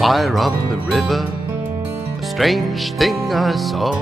Fire on the river, a strange thing I saw.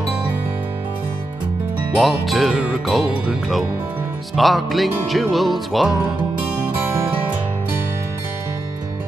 Water a golden glow, sparkling jewels wore.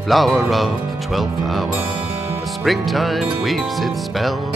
Flower of the twelfth hour, a springtime weaves its spell.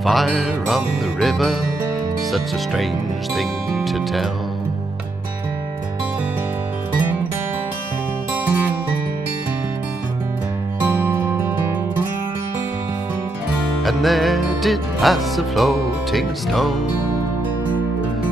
Fire on the river, such a strange thing to tell. And there did pass a floating stone,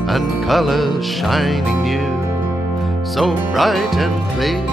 and colours shining new, so bright and clear.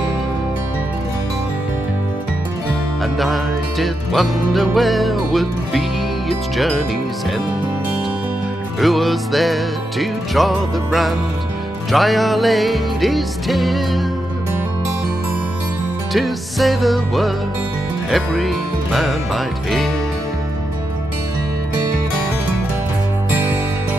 And I did wonder where would be its journey's end. Who was there to draw the brand, dry Our Lady's tear? To say the word every man might hear.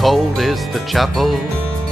Cold is the chapel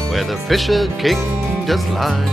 where the Fisher King does lie,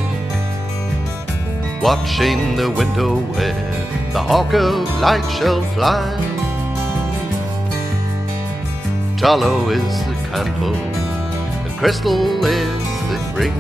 watching the window where the hawk of light shall fly. Tallow is the candle, and crystal is the ring.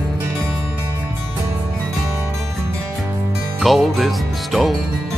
Cold is the stone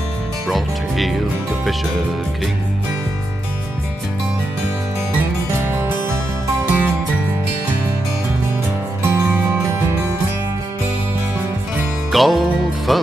brought to heal the Fisher King.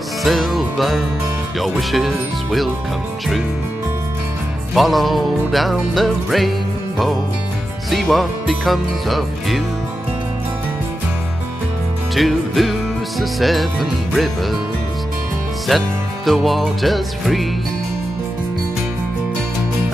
Silver, your wishes will come true. Follow down the rainbow, see what becomes of you. To loose the seven rivers, set the waters free,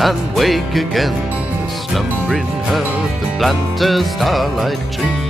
and wake again the slumbering earth and plant a starlight tree.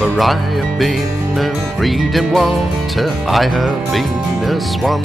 For I have been a reading water, I have been a swan.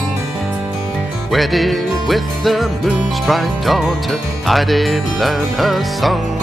Wedded with the moon's bright daughter, I did learn her song.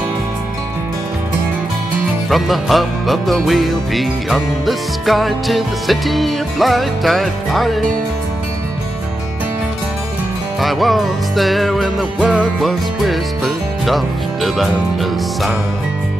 From the hub of the wheel beyond the sky to the city of light I fly. I was there when the word was whispered, softer than a sigh.